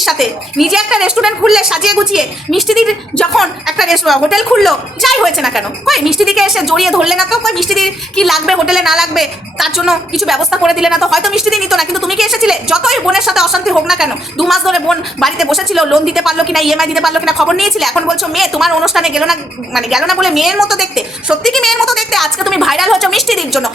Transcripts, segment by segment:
মিষ্টিদির সাথে। নিজে একটা রেস্টুরেন্ট খুললে সাজিয়ে গুছিয়ে মিষ্টিদির যখন একটা হোটেল খুললো, যাই হয়েছে না কেন? কই, মিষ্টিদিকে এসে জড়িয়ে ধরলে না তো? কই, মিষ্টিদির কি লাগবে হোটেলে না লাগবে? তার জন্য কিছু ব্যবস্থা করে দিলে না তো হয়তো মিষ্টি দিয়ে নিত না। কিন্তু তুমি কি এসেছিলে? যতই বোনের সাথে অশান্তি হোক না কেন, দু মাস ধরে বোন বাড়িতে বসেছিল লোন দিতে পারল কিনা ইএমআই দিতে পারল কিনা খবর নিয়েছিলে? এখন বলছো, মেয়ে, তোমার অনুষ্ঠানে গেল না মানে গেল না বলে মেয়ের মতো দেখতে। সত্যি কি মেয়ের মতো দেখতে? আজকে তুমি ভাইরাল হচ্ছ মিষ্টিদির জন্য।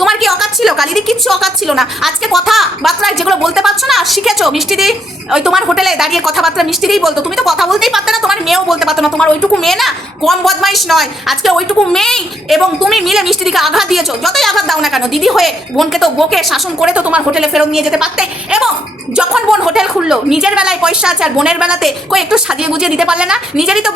তোমার কি অকাত ছিল? কালিদি কিচ্ছু অকাত ছিল না। আজকে কথা বার্তায় যেগুলো বলতে পারছ না, শিখেছো মিষ্টিদি, ওই তোমার হোটেলে দাঁড়িয়ে কথাবার্তা মিষ্টিদিই বলতো। তুমি তো কথা বলতেই পারতে না, তোমার মেয়েও বলতে পারতো না। তোমার ওইটুকু মেয়ে না, কম বদমাইশ নয়। আজকে ওইটুকু মেয়েই এবং তুমি মিলে মিষ্টি দিকে আঘাত দিয়েছ। যতই আঘাত দাও না কেন, দিদি হয়ে বোনকে তো বোকে শাসন করে তো তোমার হোটেলে ফেরত নিয়ে যেতে পারতে। এবং যখন বোন হোটেল খুললো, নিজের বেলায় পয়সা আছে আর বোনের বেলাতে কই একটু সাজিয়ে গুজিয়ে দিতে পারলে না? নিজেরই তো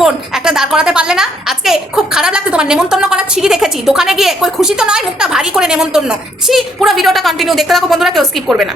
বোন একটা দাঁড় করাতে পারলে না? আজকে খুব খারাপ লাগছে তোমার নেমন্তন্ন করার ছিঁড়ি দেখেছি। দোকানে গিয়ে কই খুশি তো নয়, মুখটা ভারী করে নেমন্তন্ন। ছি, পুরো ভিডিওটা কন্টিনিউ দেখতে থাকো বন্ধুরা, কেউ স্কিপ করবে না।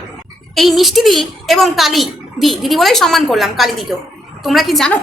এই মিষ্টি দি এবং কালি দি, দিদি বলেই সম্মান করলাম কালি দিকেও। তোমরা কি জানো?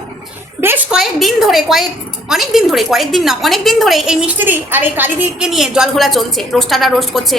বেশ কয়েক দিন ধরে, কয়েক, অনেক দিন ধরে, কয়েক দিন না, অনেক দিন ধরে এই মিষ্টি দি আর এই কালীদিকে নিয়ে জল ঘোলা চলছে, রোস্টাররা রোস্ট করছে।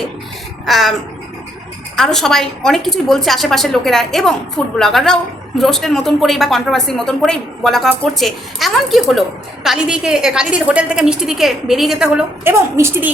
আরও সবাই অনেক কিছুই বলছে আশেপাশের লোকেরা এবং ফুড ব্লগাররাও রোস্টের মতন করেই বা কন্ট্রোভার্সির মতন করেই বলা কওয়া করছে। এমন কি হলো? কালীদিকে কালীদির হোটেল থেকে মিষ্টিদিকে বেরিয়ে যেতে হলো এবং মিষ্টিদি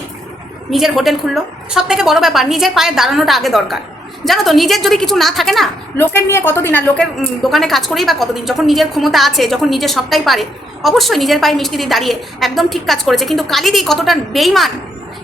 নিজের হোটেল খুললো। সব থেকে বড় ব্যাপার, নিজের পায়ে দাঁড়ানোটা আগে দরকার। জানো তো, নিজের যদি কিছু না থাকে না, লোকের নিয়ে কতদিন আর লোকের দোকানে কাজ করেই বা কতদিন? যখন নিজের ক্ষমতা আছে, যখন নিজের সবটাই পারে, অবশ্যই নিজের পায়ে মিষ্টিদি দাঁড়িয়ে একদম ঠিক কাজ করেছে। কিন্তু কালিদি কতটা বেইমান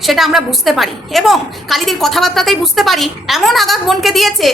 সেটা আমরা বুঝতে পারি। এবং কালিদির কথাবার্তাতেই বুঝতে পারি, এমন আঘাত বোনকে দিয়েছে।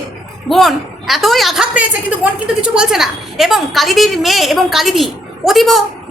বোন এতই আঘাত পেয়েছে, কিন্তু বোন কিন্তু কিছু বলছে না। এবং কালিদির মেয়ে এবং কালিদি, অতীব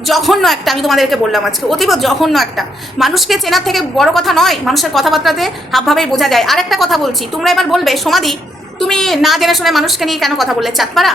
জঘন্য একটা, আমি তোমাদেরকে বললাম আজকে, অতীব জঘন্য একটা। মানুষকে চেনার থেকে বড় কথা নয়, মানুষের কথাবার্তাতে হাবভাবেই বোঝা যায়। আর একটা কথা বলছি, তোমরা এবার বলবে সমাধি তুমি না জেনে শুনে মানুষকে নিয়ে কেন কথা বললে? চাঁদপাড়া?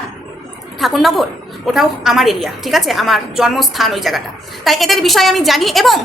ঠাকুরনগর? ওটাও আমার এরিয়া ঠিক আছে? আমার জন্মস্থান ওই জায়গাটা। তাই এদের বিষয়ে আমি জানি এবং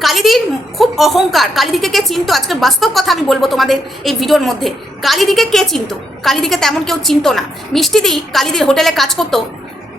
কালিদির খুব অহংকার, কালিদিকে কে চিনতো? আজকে বাস্তব কথা আমি বলব তোমাদের এই ভিডিওর মধ্যে। কালিদিকে কে চিনতো? কালিদিকে তেমন কেউ চিনতো না। মিষ্টিদি কালিদির হোটেলে কাজ করতো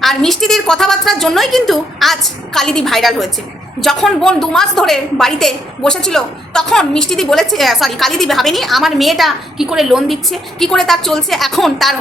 আর মিষ্টিদের কথাবার্তার জন্যই কিন্তু আজ কালিদি ভাইরাল হয়েছে। যখন বোন দু মাস ধরে বাড়িতে বসেছিল, তখন মিষ্টিদি বলেছে সরি কালিদি ভাবেনি, আমার মেয়েটা কি করে লোন দিচ্ছে, কি করে তার চলছে, এখন তার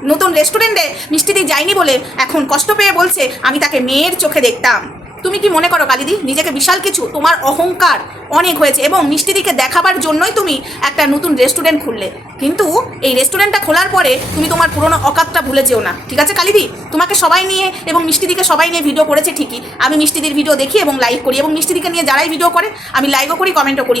নতুন রেস্টুরেন্টে মিষ্টিদি যায়নি বলে এখন কষ্ট পেয়ে বলছে, আমি তাকে মেয়ের চোখে দেখতাম। তুমি কি মনে করো কালিদি, নিজেকে বিশাল কিছু, তোমার অহংকার অনেক হয়েছে এবং মিষ্টিদিকে দেখাবার জন্যই তুমি একটা নতুন রেস্টুরেন্ট খুললে। কিন্তু এই রেস্টুরেন্টটা খোলার পরে তুমি তোমার পুরনো অকাতটা ভুলে যেও না। ঠিক আছে কালিদি? তোমাকে সবাই নিয়ে এবং মিষ্টিদিকে সবাই নিয়ে ভিডিও করেছে ঠিকই। আমি মিষ্টিদির ভিডিও দেখি এবং লাইক করি এবং মিষ্টিদিকে নিয়ে যারাই ভিডিও করে, আমি লাইকও করি কমেন্টও করি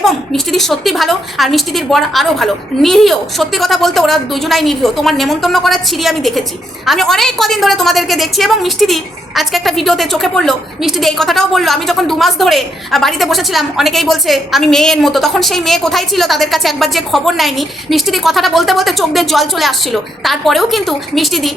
এবং মিষ্টিদির সত্যি ভালো আর মিষ্টিদির বর আরও ভালো। নিরীহ, সত্যি কথা বলতে ওরা দুজনাই নিরীহ। তোমার নেমন্তন্ন করার ছিঁড়ি আমি দেখেছি। আমি অনেক কদিন ধরে তোমাদেরকে দেখছি এবং মিষ্টিদি আজকে একটা ভিডিওতে চোখে পড়ল, মিষ্টিদি এই কথাটাও বলল, আমি যখন দু মাস ধরে বাড়িতে বসেছিলাম, অনেকেই বলছে, আমি মেয়ের মতো। তখন সেই মেয়ে কোথায় ছিল, তাদের কাছে একবার যে খবর নেয়নি, মিষ্টিদি কথাটা বলতে বলতে চোখ দিয়ে জল চলে আসছিল। তারপরেও কিন্তু মিষ্টিদি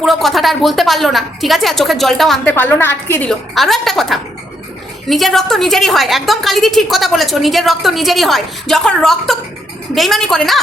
পুরো কথাটা আর বলতে পারল না। ঠিক আছে? আর চোখের জলটাও আনতে পারল না আটকে দিল। আরও একটা কথা, নিজের রক্ত নিজেরই হয়। একদম কালিদি ঠিক কথা বলেছ, নিজের রক্ত নিজেরই হয়। যখন রক্ত বেইমানি করে না,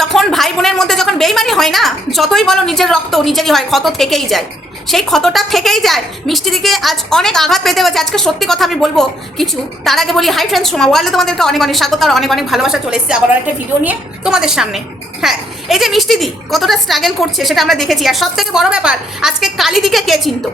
যখন ভাই বোনের মধ্যে যখন বেইমানি হয় না, যতই বলো নিজের রক্ত নিজেরই হয়, ক্ষত থেকেই যায়। সেই ক্ষতটা থেকেই যায়। মিষ্টি দিকে আজ অনেক আঘাত পেতে হয়েছে। আজকে সত্যি কথা আমি বলব, কিছু। তার আগে বলি হাই ফ্রেন্ডস সোমা ওয়ালে তোমাদেরকে অনেক অনেক স্বাগত আর অনেক অনেক ভালোবাসা চলে এসেছে। আবার একটা ভিডিও নিয়ে তোমাদের সামনে। হ্যাঁ এই যে মিষ্টি মিষ্টিদি কতটা স্ট্রাগল করছে সেটা আমরা দেখেছি। আর সব থেকে বড় ব্যাপার, আজকে কালিদিকে কে চিনতো?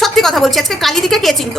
সত্যি কথা বলছি, আজকে কালিদিকে কে চিনত?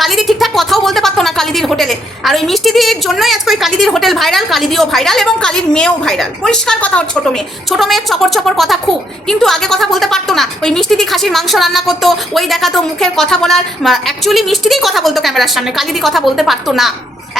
কালিদি ঠিকঠাক কথাও বলতে পারতো না কালিদির হোটেলে। আর ওই মিষ্টি দির জন্যই আজকে ওই কালিদির হোটেল ভাইরাল, কালিদিও ভাইরাল এবং কালির মেয়েও ভাইরাল। পরিষ্কার কথা ওর ছোটো মেয়ে। ছোটো মেয়ের চপর চপর কথা খুব, কিন্তু আগে কথা বলতে পারতো না। ওই মিষ্টিদি খাসির মাংস রান্না করতো, ওই দেখাতো মুখের কথা বলার অ্যাকচুয়ালি মিষ্টিদিই কথা বলতো ক্যামেরার সামনে, কালিদি কথা বলতে পারতো না।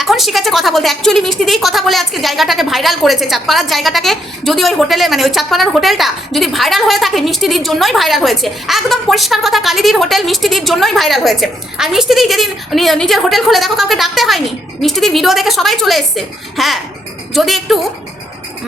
এখন শিখেছে কথা বলতে। অ্যাকচুয়ালি মিষ্টি দিয়েই কথা বলে আজকে জায়গাটাকে ভাইরাল করেছে। চাঁদপাড়ার জায়গাটাকে যদি ওই হোটেলে মানে ওই চাঁদপাড়ার হোটেলটা যদি ভাইরাল হয়ে থাকে মিষ্টিদির জন্যই ভাইরাল হয়েছে। একদম পরিষ্কার কথা, কালিদির হোটেল মিষ্টিদির জন্যই ভাইরাল হয়েছে। আর মিষ্টিদি যেদিন নিজের হোটেল খুলে, দেখো কাউকে ডাকতে হয়নি। মিষ্টিদির ভিডিও দেখে সবাই চলে এসছে। হ্যাঁ যদি একটু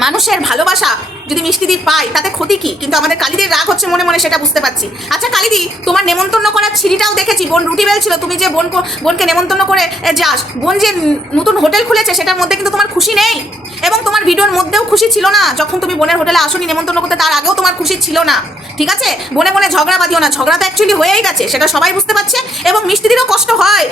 মানুষের ভালোবাসা যদি মিষ্টিদির পাই, তাতে ক্ষতি কি? কিন্তু আমাদের কালিদির রাগ হচ্ছে মনে মনে, সেটা বুঝতে পারছি। আচ্ছা কালিদি, তোমার নেমন্তন্ন করার ছিঁড়িটাও দেখেছি। বোন রুটি বেলছিল, তুমি যে বোন বোনকে নেমন্তন্ন করে যাস। বোন যে নতুন হোটেল খুলেছে, সেটার মধ্যে কিন্তু তোমার খুশি নেই। এবং তোমার ভিডিওর মধ্যেও খুশি ছিল না। যখন তুমি বোনের হোটেলে আসনি নেমন্তন্ন করতে, তার আগেও তোমার খুশি ছিল না। ঠিক আছে? বনে বনে ঝগড়া বাঁধিও না। ঝগড়া তো অ্যাকচুয়ালি হয়েই গেছে, সেটা সবাই বুঝতে পারছে। এবং মিষ্টিদিরও কষ্ট হয়।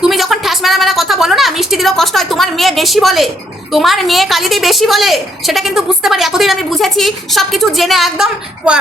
তুমি যখন ঠ্যাস মেরা মেরা কথা বলো না মিষ্টিদিরও কষ্ট হয়। তোমার মেয়ে বেশি বলে। তোমার মেয়ে কালিদি বেশি বলে। সেটা কিন্তু বুঝতে বুঝেছি সব কিছু জেনে একদম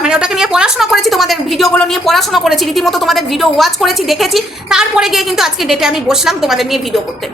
মানে ওটাকে নিয়ে পড়াশোনা করেছি, তোমাদের ভিডিওগুলো নিয়ে পড়াশোনা করেছি, রীতিমতো তোমাদের ভিডিও ওয়াচ করেছি, দেখেছি। তারপরে গিয়ে কিন্তু আজকে ডেটে আমি বসলাম তোমাদের নিয়ে ভিডিও করতে।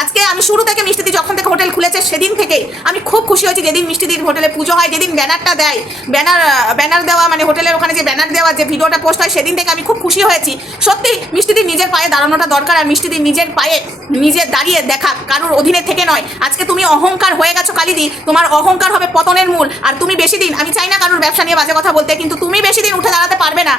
আজকে আমি শুরু থেকে মিষ্টিদি যখন থেকে হোটেল খুলেছে, সেদিন থেকেই আমি খুব খুশি হয়েছি যেদিন মিষ্টি মিষ্টিদির হোটেলে পুজো হয়, যেদিন ব্যানারটা দেয়, ব্যানার ব্যানার দেওয়া মানে হোটেলের ওখানে যে ব্যানার দেওয়া, যে ভিডিওটা পোস্ট হয়, সেদিন থেকে আমি খুব খুশি হয়েছি। সত্যি মিষ্টিদির নিজের পায়ে দাঁড়ানোটা দরকার আর মিষ্টিদির নিজের পায়ে নিজে দাঁড়িয়ে দেখা কারোর অধীনে থেকে নয়। আজকে তুমি অহংকার হয়ে গেছো কালিদি, তোমার অহংকার হবে পতনের মূল আর তুমি বেশি দিন, আমি চাই না কারোর ব্যবসা নিয়ে বাজে কথা বলতে, কিন্তু তুমি বেশি দিন উঠে দাঁড়াতে পারবে না।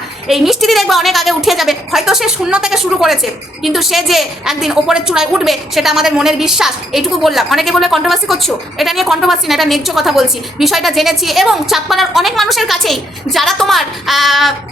এই মিষ্টি মিষ্টিদি দেখবে অনেক আগে উঠে যাবে, হয়তো সে শূন্য থেকে শুরু করেছে, কিন্তু সে যে একদিন ওপরের চূড়ায় উঠবে, সেটা আমাদের মনের বিশ্বাস এইটুকু বললাম। অনেকে বলে কন্ট্রোভার্সি করছ? এটা নিয়ে কন্ট্রোভার্সি না, এটা ন্যায্য কথা বলছি। বিষয়টা জেনেছি এবং চাঁদপাড়ার অনেক মানুষের কাছেই, যারা তোমার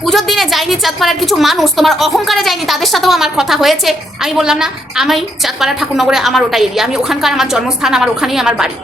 পুজোর দিনে যায়নি চাঁদপাড়ার কিছু মানুষ, তোমার অহংকারে যায়নি, তাদের সাথেও আমার কথা হয়েছে। আমি বললাম, না আমি চাঁদপাড়া ঠাকুরনগরে আমার ওটাই এরিয়া। আমি ওখানকার আমার জন্মস্থান, আমার ওখানেই আমার বাড়ি।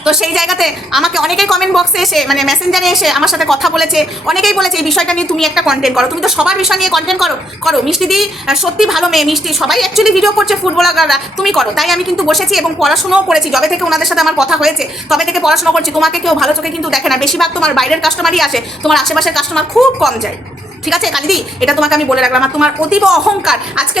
তো সেই জায়গাতে আমাকে অনেকেই কমেন্ট বক্সে এসে মানে মেসেঞ্জারে এসে আমার সাথে কথা বলেছে, অনেকেই বলেছে, এই বিষয়টা নিয়ে তুমি একটা কন্টেন্ট করো। তুমি তো সবার বিষয় নিয়ে কন্টেন্ট করো করো। মিষ্টি দি সত্যি ভালো মেয়ে, মিষ্টি। সবাই অ্যাকচুয়ালি ভিডিও করছে ফুটবলাররা তুমি করো। তাই আমি কিন্তু বসেছি এবং পড়াশোনাও করেছি। যবে থেকে ওনাদের সাথে আমার কথা হয়েছে, তবে থেকে পড়াশোনা করছি। তোমাকে কেউ ভালো চোখে কিন্তু দেখে না। বেশিরভাগ তোমার বাইরের কাস্টমারই আসে। তোমার আশেপাশের কাস্টমার খুব কম যায়। ঠিক আছে, কালিদি? এটা তোমাকে আমি বলে রাখলাম। আর তোমার অতীব অহংকার, আজকে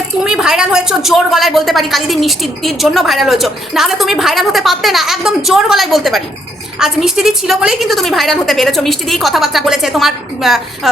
তুমি ভাইরাল হয়েছো, জোর গলায় বলতে পারি, কালিদি মিষ্টির জন্য ভাইরাল হয়েছো। নাহলে তুমি ভাইরাল হতে পারতে না, একদম জোর গলায় বলতে পারি। আজ মিষ্টিদি ছিল বলেই কিন্তু তুমি ভাইরাল হতে পেরেছ। মিষ্টিদি কথাবার্তা বলেছে, তোমার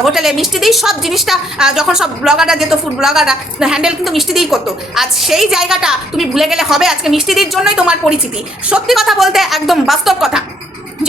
হোটেলে মিষ্টিদি সব জিনিসটা যখন সব ব্লগাররা যেত ফুড ব্লগাররা হ্যান্ডেল কিন্তু মিষ্টিদিই করতো। আজ সেই জায়গাটা তুমি ভুলে গেলে হবে, আজকে মিষ্টি মিষ্টিদির জন্যই তোমার পরিচিতি। সত্যি কথা বলতে একদম বাস্তব কথা।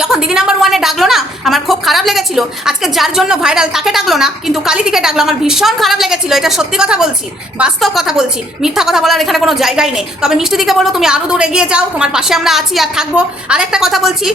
যখন দিদি নাম্বার ওয়ানে ডাকলো না, আমার খুব খারাপ লেগেছিল। আজকে যার জন্য ভাইরাল তাকে ডাকলো না, কিন্তু কালিদিকে ডাকলো, আমার ভীষণ খারাপ লেগেছিল, এটা সত্যি কথা বলছি, বাস্তব কথা বলছি, মিথ্যা কথা বলার এখানে কোনো জায়গাই নেই। তবে মিষ্টি দিকে বলো তুমি আরও দূর এগিয়ে যাও, তোমার পাশে আমরা আছি আর থাকব। আর একটা কথা বলছি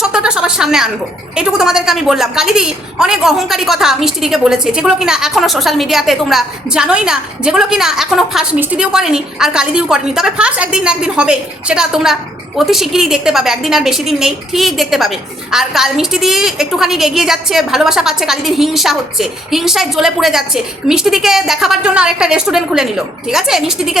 সত্যটা সবার সামনে আনব, এটুকু তোমাদেরকে আমি বললাম। কালিদি অনেক অহংকারী কথা মিষ্টি দিকে বলেছে, যেগুলো কিনা এখনও সোশ্যাল মিডিয়াতে তোমরা জানোই না, যেগুলো কিনা এখনও ফার্স্ট মিষ্টি দিয়েও করেনি, আর কালিদিও করেনি। তবে ফার্স্ট একদিন না একদিন হবে, সেটা তোমরা অতি শিগগিরই দেখতে পাবে, একদিন আর বেশি দিন নেই, ঠিক দেখতে পাবে। আর কাল মিষ্টি দি একটুখানি এগিয়ে যাচ্ছে, ভালোবাসা পাচ্ছে কালিদির হিংসা হচ্ছে, হিংসায় জ্বলে পুড়ে যাচ্ছে। মিষ্টি দিকে দেখাবার জন্য আরেকটা রেস্টুরেন্ট খুলে নিল, ঠিক আছে? মিষ্টি দিকে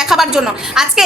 দেখাবার জন্য। আজকে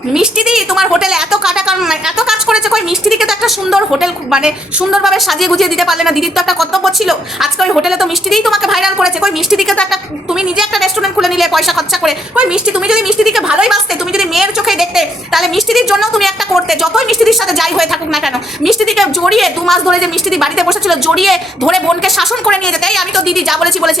মিষ্টি দি তোমার হোটেলে এত কাটা এত কাজ করেছে, কই মিষ্টি দিকে তো একটা সুন্দর হোটেল মানে সুন্দরভাবে সাজিয়ে গুজিয়ে দিতে পারলে না, দিদির তো একটা কর্তব্য ছিল। আজকে ওই হোটেলে তো মিষ্টি দিই তোমাকে ভাইরাল করেছে, কই মিষ্টি দিকে তো একটা, তুমি নিজে একটা রেস্টুরেন্ট খুলে নিলে পয়সা খরচা করে। কই মিষ্টি, তুমি যদি মিষ্টি দিকে ভালোই বাসতে তুমি যদি মেয়ের চোখে দেখতে, তাহলে মিষ্টিদির জন্য তুমি একটা করতে, যতই মিষ্টিদির সাথে যাই হয়ে থাকুক না কেন, মিষ্টিদিকে জড়িয়ে দু মাস ধরে যে মিষ্টিদি বাড়িতে বসেছিল, জড়িয়ে ধরে বোনকে শাসন করে নিয়ে যেতে আমি তো দিদি, যা বলেছি বলেছি,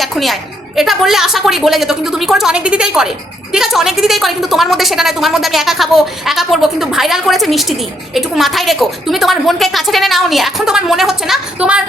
এক্ষুনি আয়। এটা বললে আশা করি বলে যেত, কিন্তু তুমি করছ, অনেক দিদিতেই করে। ঠিক আছে, অনেক দিদিতেই করে, কিন্তু তোমার মধ্যে সেটা নয়, তোমার মধ্যে আমি একা খাব, একা পড়ব, কিন্তু ভাইরাল করেছে মিষ্টি দি। এটুকু মাথায় রেখো, তুমি তোমার বোনকে কাছে টেনে নাও নি এখন তোমার মনে হচ্ছে না, তোমার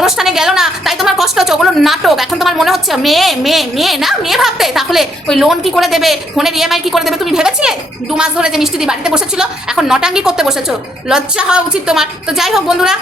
অনুষ্ঠানে গেল না, তাই তোমার কষ্ট হচ্ছে, ওগুলো নাটক, এখন তোমার মনে হচ্ছে, মেয়ে মেয়ে মেয়ে না, মেয়ে ভাবতে, তাহলে ওই লোন কি করে দেবে ফোনের ইএমআই কি করে দেবে, তুমি ভেবেছিলে? দু মাস ধরে যে মিষ্টি দি বাড়িতে বসেছিল, এখন নটাঙ্গি করতে বসেছো, লজ্জা হওয়া উচিত তোমার। তো যাই হোক বন্ধুরা,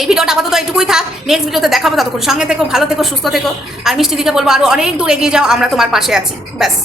এই ভিডিওটা আপাতত এইটুকুই থাক নেক্সট ভিডিওতে দেখাবো ততক্ষণ। সঙ্গে থেকো, ভালো থেকো, সুস্থ থেকো, আর মিষ্টি দিকে বলব আরও অনেক দূর এগিয়ে যাও, আমরা তোমার পাশে আছি, ব্যাস।